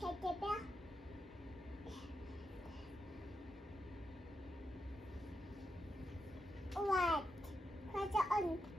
teddy bear. What? What's on?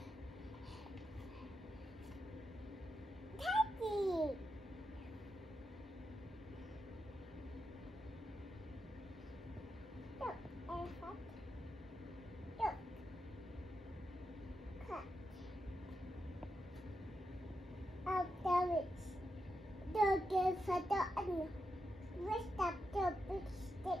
Lift up the big stick.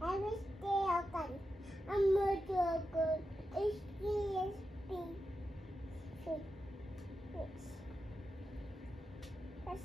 Will stay open. I'm a dragon. It's serious big fish. Fish. That's.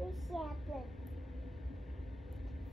It's shepherd.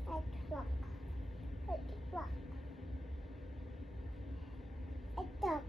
It's frog. It's frog. It's dog.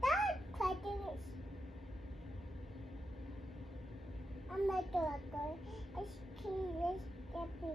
Don't try to. I'm a dog. It's curious, happy.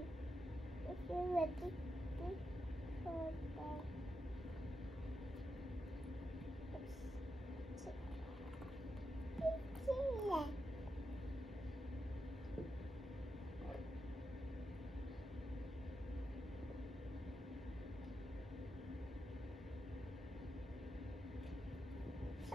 If you're ready, please hold that.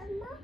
엄마?